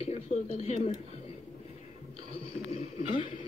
careful of that hammer. Huh?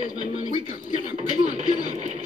Has my money. wake up. Get up. Come on, get up.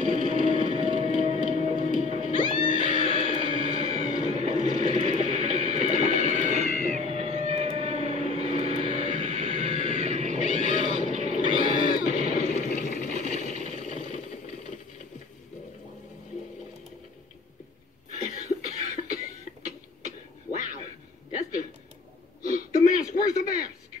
Mask. Where's the mask?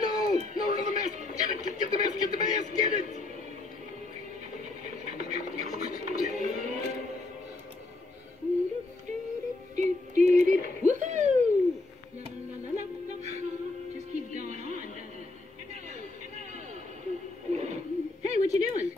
No, no, no, the mask. Get it. Get, get the mask. Get the mask. Get it.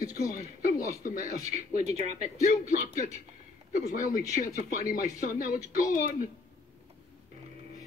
It's gone. I've lost the mask. Would you drop it? You dropped it. That was my only chance of finding my son. Now it's gone.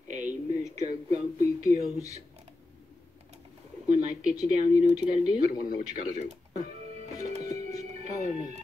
Hey, Mr. Grumpy Gills. When life gets you down, you know what you gotta do? I do? don't want to know what you got to do. Follow me.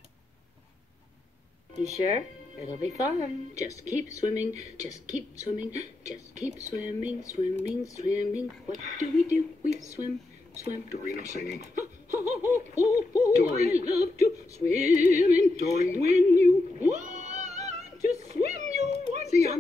You sure? It'll be fun. Just keep swimming, just keep swimming, just keep swimming, swimming, swimming. What do we do? We swim, swim. Dory no singing. Oh, oh, oh, oh, Dory. I love to swim and Dory. when you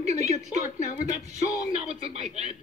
Gonna get stuck now with that song. Now it's in my head.